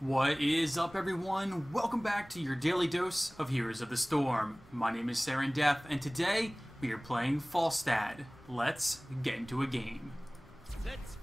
What is up, everyone? Welcome back to your daily dose of Heroes of the Storm. My name is Serendeth, and today we are playing Falstad. Let's get into a game. Let's.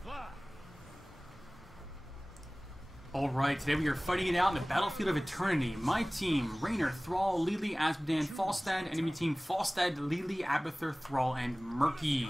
Alright, today we are fighting it out in the Battlefield of Eternity. My team, Raynor, Thrall, Lili, Azmodan, Falstad. Enemy team, Falstad, Lili, Abathur, Thrall, and Murky.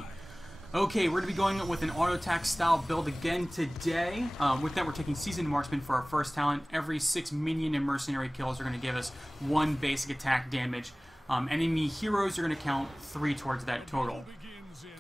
Okay, we're going to be going with an auto attack style build again today. Um, with that, we're taking Seasoned Marksman for our first talent. Every six minion and mercenary kills are going to give us one basic attack damage. Um, enemy heroes are going to count three towards that total.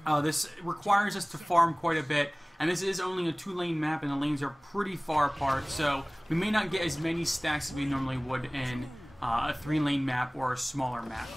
Uh, this requires us to farm quite a bit, and this is only a two-lane map, and the lanes are pretty far apart, so we may not get as many stacks as we normally would in uh, a three-lane map or a smaller map.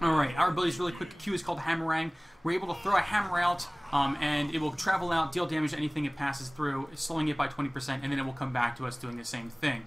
Alright, our ability is really quick. Q is called Hammerang. We're able to throw a hammer out, um, and it will travel out, deal damage to anything it passes through, slowing it by 20%, and then it will come back to us doing the same thing.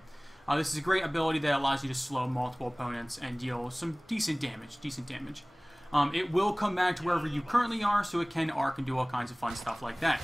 Uh, this is a great ability that allows you to slow multiple opponents and deal some decent damage. Decent damage. Um, it will come back to wherever you currently are, so it can arc and do all kinds of fun stuff like that.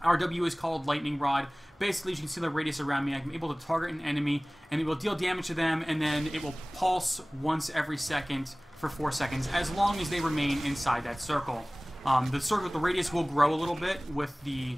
Our W is called Lightning Rod. Basically, as you can see the radius around me, I'm able to target an enemy, and it will deal damage to them, and then it will pulse once every second for 4 seconds, as long as they remain inside that circle. Um, the circle, the radius will grow a little bit with the...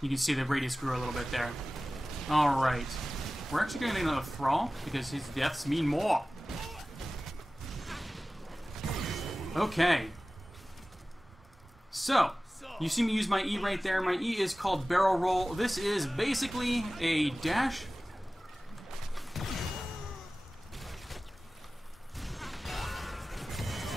You can see the radius grew a little bit there. Alright. We're actually going to get another Thrall, because his deaths mean more. Okay. So, you see me use my E right there. My E is called Barrel Roll. This is basically a dash.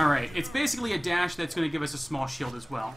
Alright, it's basically a dash that's going to give us a small shield as well.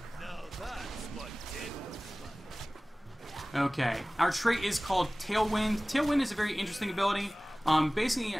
Okay, our trait is called Tailwind. Tailwind is a very interesting ability. Um, basically,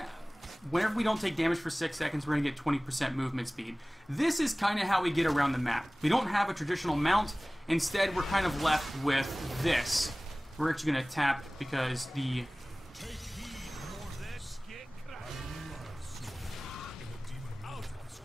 whenever we don't take damage for 6 seconds, we're going to get 20% movement speed. This is kind of how we get around the map. We don't have a traditional mount. Instead, we're kind of left with this. We're actually going to tap because the...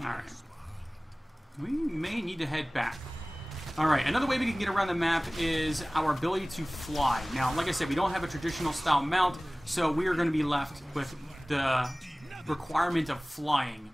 Alright. We may need to head back. Alright, another way we can get around the map is our ability to fly. Now, like I said, we don't have a traditional style mount, so we are going to be left with the requirement of flying.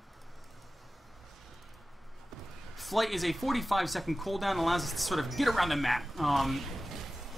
Flight is a 45 second cooldown, allows us to sort of get around the map um,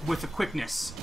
with a quickness.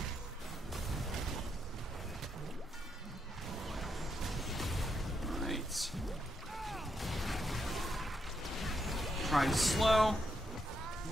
Tried slow.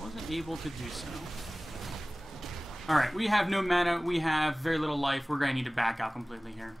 Wasn't able to do so. Alright, we have no mana, we have very little life, we're gonna need to back out completely here.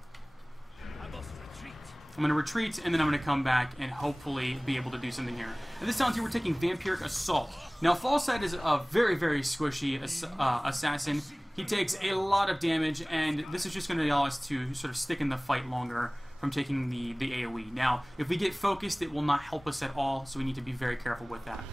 I'm going to retreat, and then I'm going to come back and hopefully be able to do something here. And this time here, we're taking Vampiric Assault. Now, Falstad is a very, very squishy ass uh, assassin. He takes a lot of damage, and this is just going to allow us to sort of stick in the fight longer from taking the, the AoE. Now, if we get focused, it will not help us at all, so we need to be very careful with that.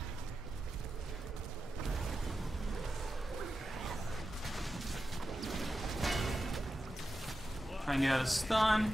Try and get out of stun.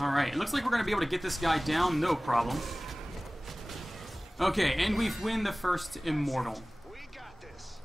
Alright, it looks like we're going to be able to get this guy down, no problem. Okay, and we've win the first Immortal. We got this.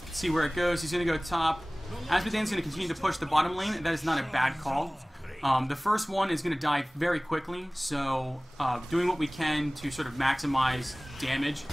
Let's see where it goes. He's going to go top. Azmodan's going to continue to push the bottom lane. That is not a bad call. Um, the first one is going to die very quickly, so uh, doing what we can to sort of maximize damage.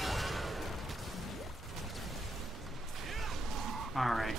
Alright.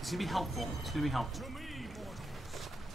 It's going to be helpful. It's going to be helpful.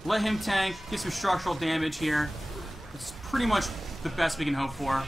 Let him tank, get some structural damage here. It's pretty much the best we can hope for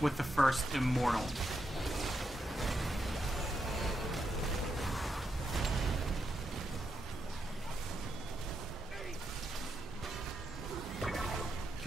with the first Immortal.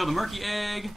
Kill the Murky Egg.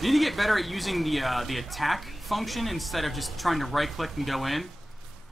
Need to get better at using the uh, the attack function instead of just trying to right click and go in.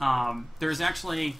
Um, there's actually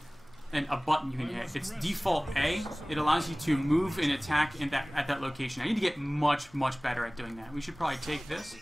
an, a button you can hit. It's default A. It allows you to move and attack in that at that location. I need to get much much better at doing that. We should probably take this.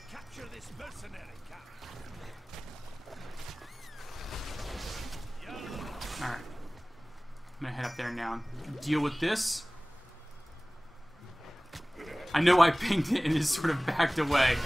All right. I'm gonna head up there now. and Deal with this. I know I pinged it and it sort of backed away.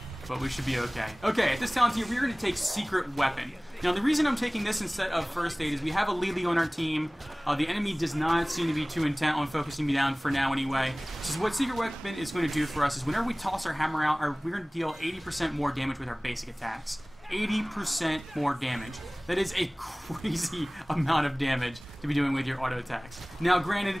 But we should be okay. Okay, at this talent tier, we're going to take Secret Weapon. Now, the reason I'm taking this instead of First Aid is we have a Lily on our team. Uh, the enemy does not seem to be too intent on focusing me down for now anyway. So what Secret Weapon is going to do for us is whenever we toss our hammer out, our, we're going to deal 80% more damage with our basic attacks. 80% more damage. That is a crazy amount of damage to be doing with your auto attacks. Now, granted,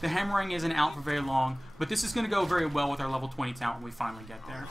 the Hammerang isn't out for very long, but this is going to go very well with our level 20 talent when we finally get there.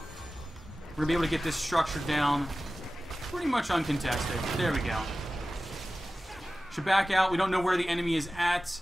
We're going to be able to get this structure down pretty much uncontested. There we go. Should back out. We don't know where the enemy is at.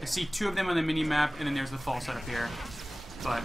I see two of them on the mini-map, and then there's the false setup here. But,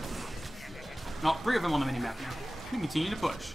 no, three of them on the mini-map now. We continue to push.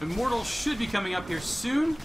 Immortal should be coming up here soon.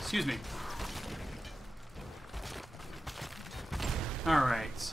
Excuse me. Alright.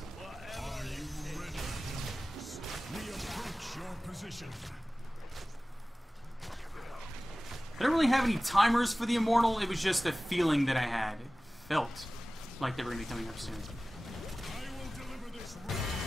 I don't really have any timers for the Immortal, it was just a feeling that I had. It felt like they were going to be coming up soon.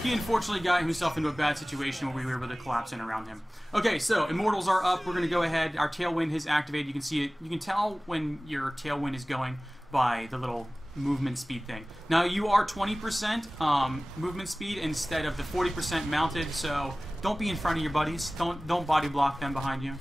He unfortunately got himself into a bad situation where we were able to collapse in around him. Okay, so Immortals are up. We're going to go ahead. Our Tailwind has activated. You can see it. You can tell when your Tailwind is going by the little movement speed thing. Now, you are 20% um, movement speed instead of the 40% mounted, so don't be in front of your buddies. Don't, don't body block them behind you.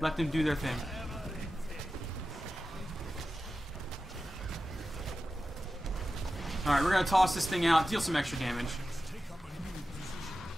Let them do their thing. Alright, we're going to toss this thing out, deal some extra damage.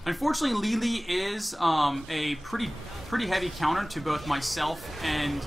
Unfortunately, Lili is um, a pretty pretty heavy counter to both myself and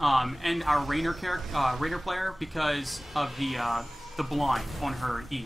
um, and our Raynor character, uh, player because of the uh, the blind on her E.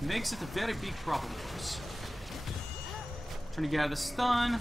Makes it a very big problem for us. Trying to get out of the stun.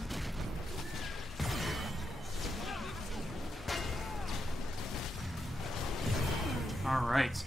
Alright.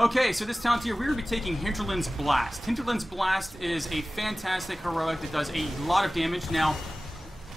Okay, so this talent here, we're going to be taking Hinterland's Blast. Hinterland's Blast is a fantastic heroic that does a lot of damage. Now,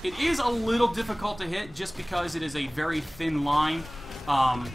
it is a little difficult to hit just because it is a very thin line um,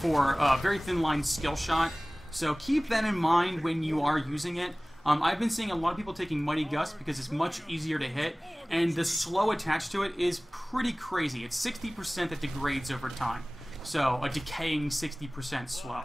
for a very thin line skill shot. So keep that in mind when you are using it. Um, I've been seeing a lot of people taking Mighty Gust because it's much easier to hit, and the slow attached to it is pretty crazy. It's 60% that degrades over time. So a decaying 60% slow.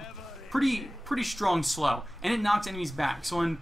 Pretty pretty strong slow. And it knocks enemies back. So in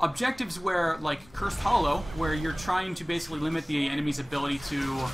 objectives where like Cursed Hollow, where you're trying to basically limit the enemy's ability to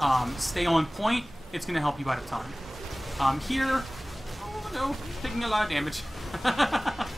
um, stay on point, it's gonna help you out a ton. Um, here, oh no, taking a lot of damage.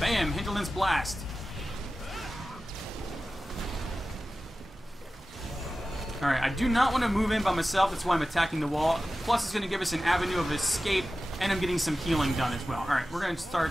Bam, Hinterland's Blast. Alright, I do not want to move in by myself, that's why I'm attacking the wall. Plus, it's going to give us an avenue of escape, and I'm getting some healing done as well. Alright, we're going to start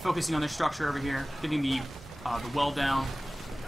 focusing on the structure over here, getting the, uh, the well down.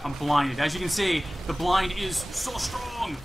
I'm blinded. As you can see, the blind is so strong!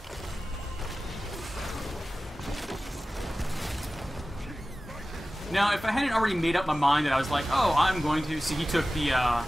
Now, if I hadn't already made up my mind that I was like, oh, I'm going to... See, he took the, uh...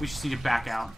We just need to back out.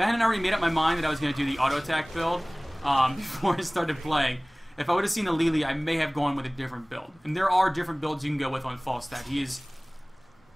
I hadn't already made up my mind that I was going to do the auto attack build um, before I started playing, if I would have seen a Lily, I may have gone with a different build. And there are different builds you can go with on Falstad. He is...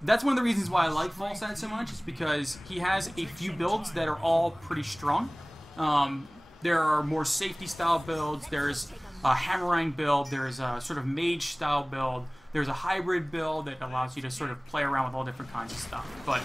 That's one of the reasons why I like Falstad so much, is because he has a few builds that are all pretty strong. Um, there are more safety style builds, there's a Hammerang build, there's a sort of mage style build, there's a hybrid build that allows you to sort of play around with all different kinds of stuff. But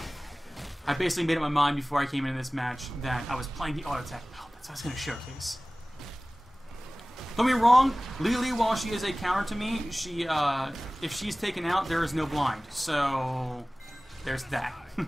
I basically made up my mind before I came into this match that I was playing the auto attack build. That's what I was going to showcase. Don't be wrong, Lily, while she is a counter to me, she uh, if she's taken out, there is no blind. So there's that.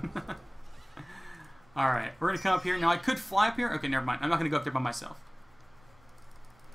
Alright, we're going to come up here. Now, I could fly up here. Okay, never mind. I'm not going to go up there by myself.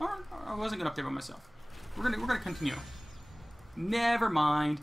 Or, or I wasn't going up there by myself. We're going to we're gonna continue. Never mind.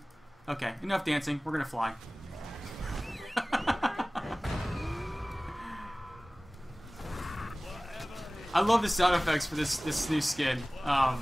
Okay, enough dancing. We're going to fly. I love the sound effects for this this new skin. Um,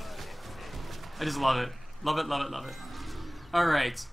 I just love it. Love it, love it, love it. Alright.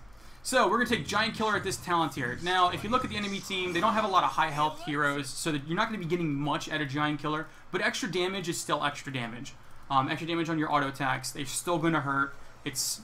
So we're gonna take Giant Killer at this talent here. Now, if you look at the enemy team, they don't have a lot of high health heroes, so that you're not gonna be getting much out of Giant Killer. But extra damage is still extra damage. Um, extra damage on your auto attacks, they're still gonna hurt. It's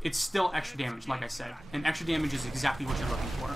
it's still extra damage, like I said, and extra damage is exactly what you're looking for.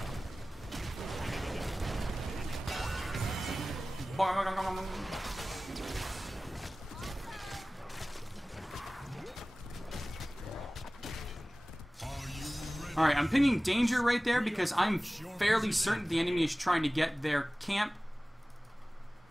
Alright, I'm pinging danger right there because I'm fairly certain the enemy is trying to get their camp.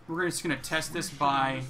We're just going to test this by...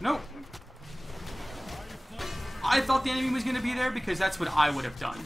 Nope. I thought the enemy was going to be there because that's what I would have done.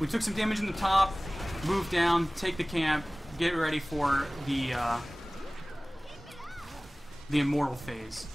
We took some damage in the top, move down, take the camp, get ready for the, uh, the immortal phase.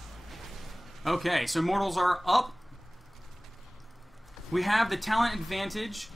Okay, so immortals are up. We have the talent advantage.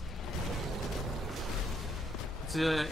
It's uh,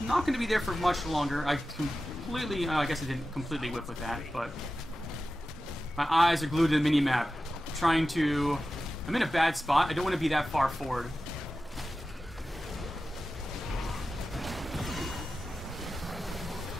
not going to be there for much longer. I completely, uh, I guess I didn't completely whip with that, but my eyes are glued to the mini map, trying to. I'm in a bad spot. I don't want to be that far forward.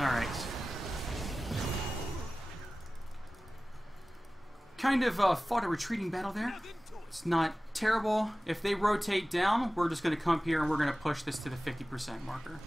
All right. Kind of uh, fought a retreating battle there. It's not terrible. If they rotate down, we're just going to come up here and we're going to push this to the 50% marker.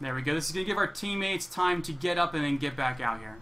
There we go. This is going to give our teammates time to get up and then get back out here.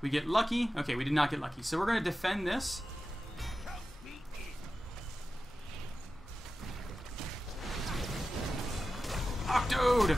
We get lucky. Okay, we did not get lucky. So we're going to defend this. Octode!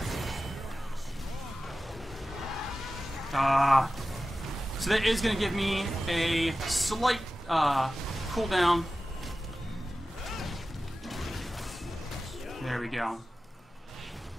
Ah. so that is going to give me a slight uh, cooldown. There we go.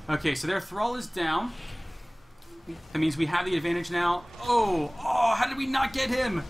Okay, so their thrall is down. That means we have the advantage now. Oh, oh, how did we not get him?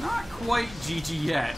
Not quite GG yet.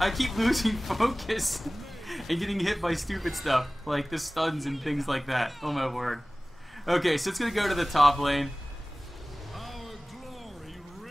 I keep losing focus and getting hit by stupid stuff, like the stuns and things like that. Oh my word. Okay, so it's gonna go to the top lane.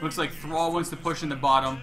Looks like Thrall wants to push in the bottom.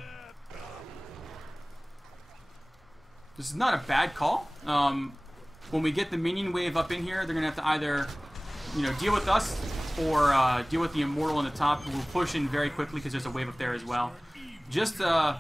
This is not a bad call. Um, when we get the minion wave up in here, they're gonna have to either, you know, deal with us or uh, deal with the immortal on the top, will push in very quickly because there's a wave up there as well. Just uh,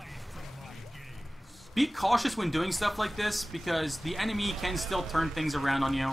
be cautious when doing stuff like this because the enemy can still turn things around on you.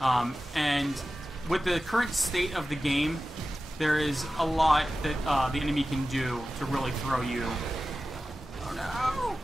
Um, and with the current state of the game, there is a lot that uh, the enemy can do to really throw you. Oh no!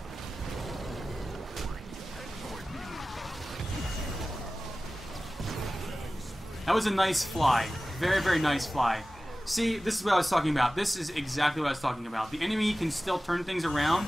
That was a nice fly. Very, very nice fly. See, this is what I was talking about. This is exactly what I was talking about. The enemy can still turn things around.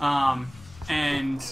Um, and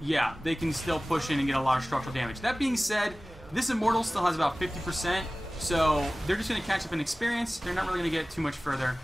yeah, they can still push in and get a lot of structural damage. That being said, this Immortal still has about 50%, so they're just going to catch up in experience. They're not really going to get too much further.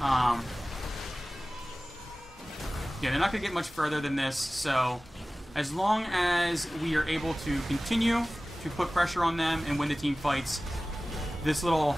Um, yeah, they're not going to get much further than this, so as long as we are able to continue to put pressure on them and win the team fights, this little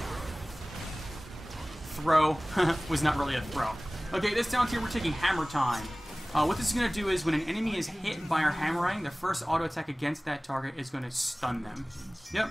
throw was not really a throw. Okay, this down here we're taking Hammer Time. Uh, what this is going to do is when an enemy is hit by our Hammerang, the first auto attack against that target is going to stun them. Yep.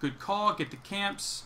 Good call. Get the camps.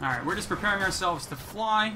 Alright, we're just preparing ourselves to fly.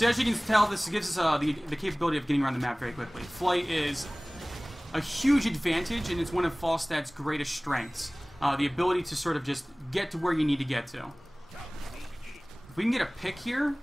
So as you can tell, this gives us uh, the, the capability of getting around the map very quickly. Flight is a huge advantage, and it's one of Falstad's greatest strengths. Uh, the ability to sort of just get to where you need to get to. If we can get a pick here,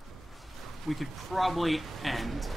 we could probably end.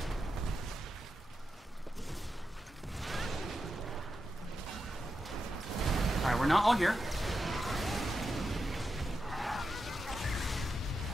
Alright, we're not all here.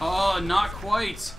Oh, not quite.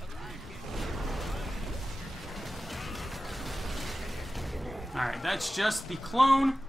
Alright, that's just the clone.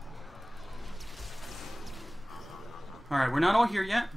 Alright, we're not all here yet.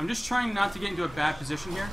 I'm just trying not to get into a bad position here.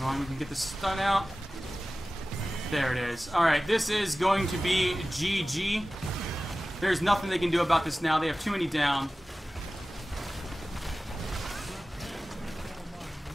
On, we can get the stun out. There it is. Alright, this is going to be GG. There's nothing they can do about this now. They have too many down.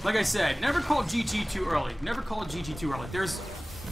Like I said, never call GG too early. Never call GG too early. There's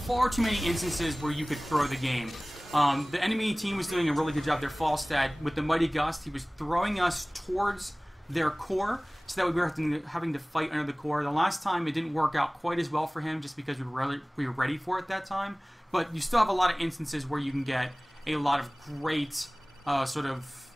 far too many instances where you could throw the game. Um, the enemy team was doing a really good job. Their Falstad with the Mighty Gust, he was throwing us towards their core so that we were having to, fight under the core. The last time it didn't work out quite as well for him just because we were, really, we were ready for it that time. But you still have a lot of instances where you can get a lot of great uh, sort of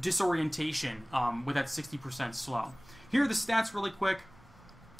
disorientation um, with that 60% slow. Here are the stats really quick.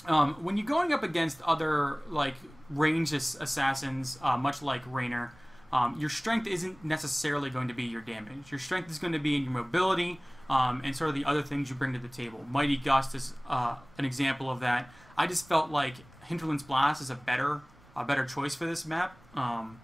Um, when you're going up against other like ranged ass- assassins, uh, much like Raynor, um, your strength isn't necessarily going to be your damage. Your strength is going to be in your mobility um, and sort of the other things you bring to the table. Mighty Gust is uh, an example of that. I just felt like Hinterland's Blast is a better a better choice for this map. Um,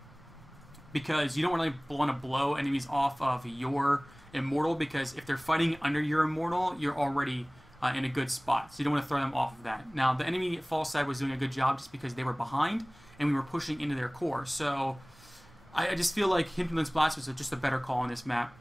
because you don't really want to blow enemies off of your immortal because if they're fighting under your immortal, you're already uh, in a good spot. So you don't want to throw them off of that. Now, the enemy Falstad was doing a good job just because they were behind and we were pushing into their core. So I, I just feel like Hinterland's Blast was just a better call on this map.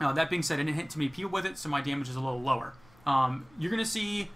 Now, that being said, I didn't hit too many people with it, so my damage is a little lower. Um, you're going to see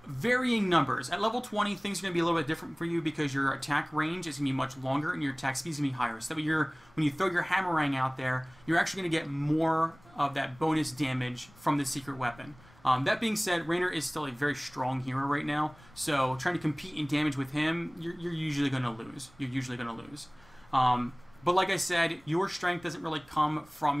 varying numbers. At level 20, things are going to be a little bit different for you because your attack range is going to be much longer and your attack speed is going to be higher. So that you're, when you throw your hammerang out there, you're actually going to get more of that bonus damage from the secret weapon. Um, that being said, Raynor is still a very strong hero right now, so trying to compete in damage with him, you're, you're usually going to lose. You're usually going to lose. Um, but like I said, your strength doesn't really come from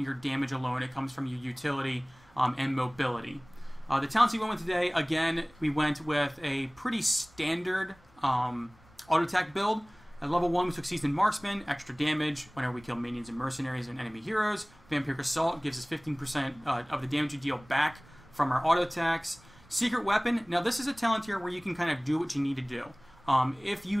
your damage alone. It comes from your utility um, and mobility. Uh, the talents we went with today, again, we went with a pretty standard um, auto attack build. At level 1, we took Seasoned Marksman, extra damage whenever we kill minions and mercenaries and enemy heroes. Vampiric Assault gives us 15% uh, of the damage you deal back from our auto attacks. Secret Weapon, now this is a talent here where you can kind of do what you need to do. Um, if you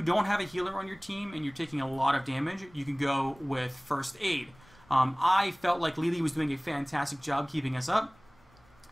don't have a healer on your team and you're taking a lot of damage, you can go with First Aid. Um, I felt like Lily was doing a fantastic job keeping us up,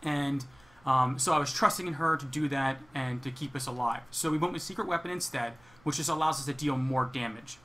and um, so I was trusting in her to do that and to keep us alive. So we went with Secret Weapon instead, which just allows us to deal more damage.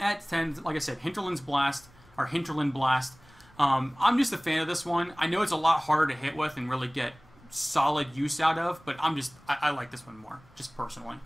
At 10, like I said, Hinterland's Blast, or Hinterland Blast. Um, I'm just a fan of this one. I know it's a lot harder to hit with and really get solid use out of, but I'm just, I, I like this one more, just personally.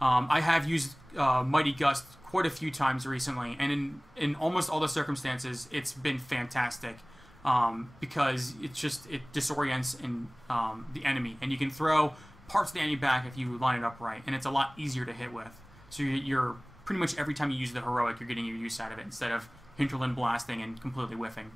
Um, I have used uh, Mighty Gust quite a few times recently, and in, in almost all the circumstances, it's been fantastic um, because it's just it disorients in um, the enemy, and you can throw parts of the enemy back if you line it up right, and it's a lot easier to hit with. So you're, you're pretty much every time you use the heroic, you're getting your use out of it instead of hinterland blasting and completely whiffing.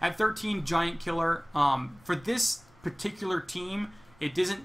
At 13, Giant Killer. Um, for this particular team, it doesn't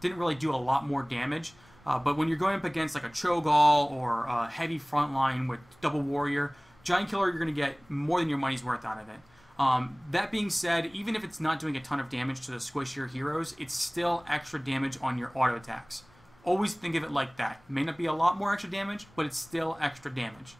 didn't really do a lot more damage. Uh, but when you're going up against like a Cho'Gall or a heavy front line with double warrior, Giant Killer, you're going to get more than your money's worth out of it. Um, that being said, even if it's not doing a ton of damage to the squishier heroes, it's still extra damage on your auto attacks. Always think of it like that. May not be a lot more extra damage, but it's still extra damage.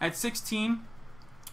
At 16,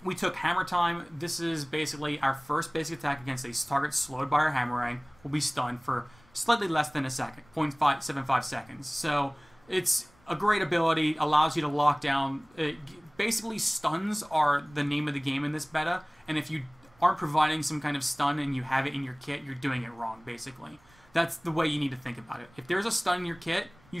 we took Hammer Time. This is basically our first basic attack against a target slowed by our Hammerang. Will be stunned for slightly less than a second, 0.575 seconds. So it's a great ability, allows you to lock down. It, basically, stuns are the name of the game in this beta, and if you aren't providing some kind of stun and you have it in your kit, you're doing it wrong, basically. That's the way you need to think about it. If there's a stun in your kit, you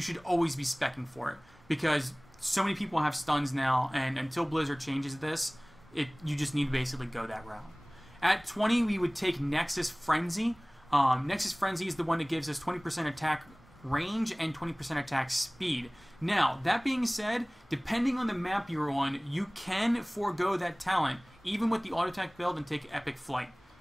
should always be specking for it, because so many people have stuns now, and until Blizzard changes this, it you just need to basically go that route. At 20, we would take Nexus Frenzy. Um, Nexus Frenzy is the one that gives us 20% attack range and 20% attack speed. Now, that being said, depending on the map you're on, you can forego that talent, even with the auto attack build, and take Epic Flight.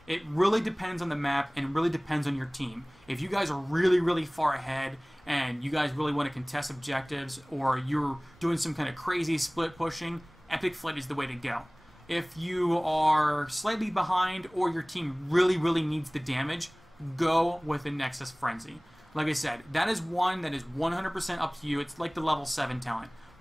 It really depends on the map and really depends on your team. If you guys are really, really far ahead and you guys really want to contest objectives or you're doing some kind of crazy split pushing, Epic Flight is the way to go. If you are slightly behind or your team really, really needs the damage, go with the Nexus Frenzy. Like I said, that is one that is 100% up to you. It's like the level 7 talent.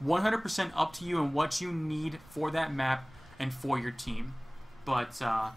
100% up to you and what you need for that map and for your team. But, uh,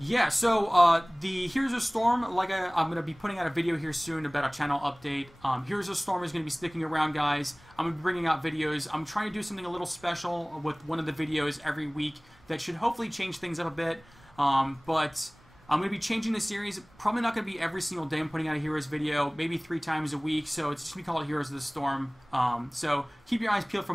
yeah, so uh, the Heroes of Storm, like I, I'm going to be putting out a video here soon about a channel update. Um, Heroes of Storm is going to be sticking around, guys. I'm going to be bringing out videos. I'm trying to do something a little special with one of the videos every week that should hopefully change things up a bit. Um, but I'm going to be changing the series. Probably not going to be every single day I'm putting out a Heroes video, maybe three times a week. So it's just going to be called Heroes of the Storm. Um, so keep your eyes peeled for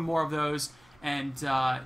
more of those. And uh,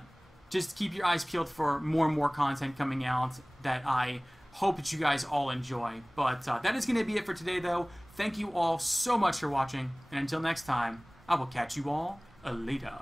just keep your eyes peeled for more and more content coming out that I hope that you guys all enjoy. But uh, that is going to be it for today, though. Thank you all so much for watching, and until next time, I will catch you all later.